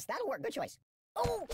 Yes, that'll work. Good choice. Oh!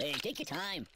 Hey, take your time.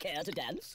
Care to dance?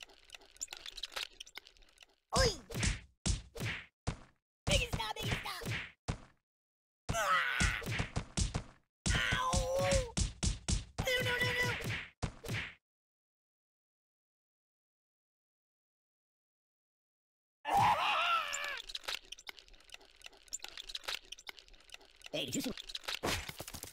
Hey, did you see?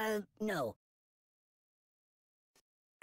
Uh, no.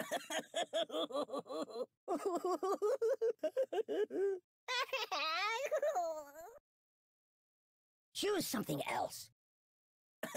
Choose something else.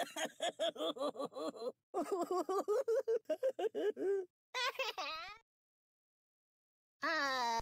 uh...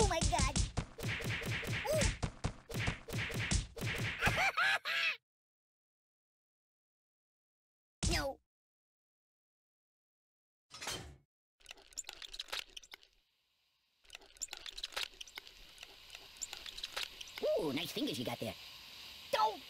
Oh my god! no! Ooh, nice fingers you got there. Don't!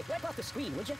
Hey, wipe off the screen, would you?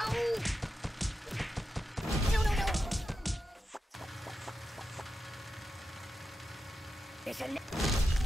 Oh. It's a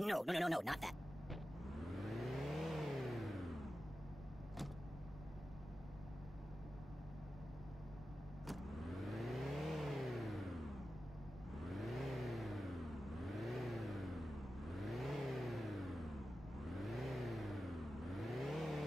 No, no, no, no, no, not that.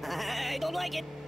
I don't like it.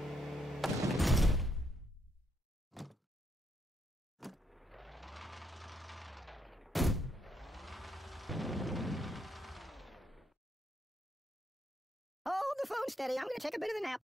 I'm gonna take a bit of a nap.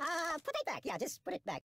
Uh, put it back. Yeah, just put it back.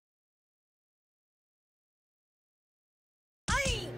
Aye!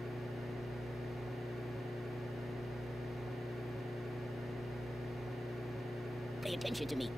Pay attention to me.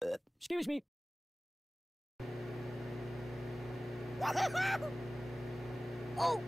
Uh, excuse me. oh!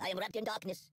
I am wrapped in darkness.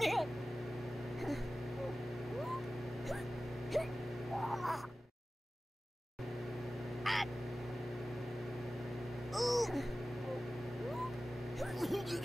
I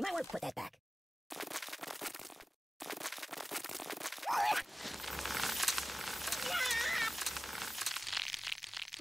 You might want to put that back.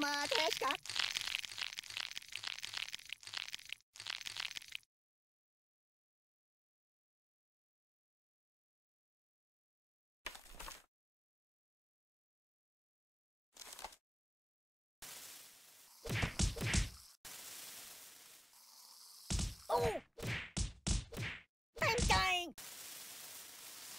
Mother Scott.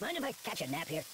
Mind if I catch a nap here?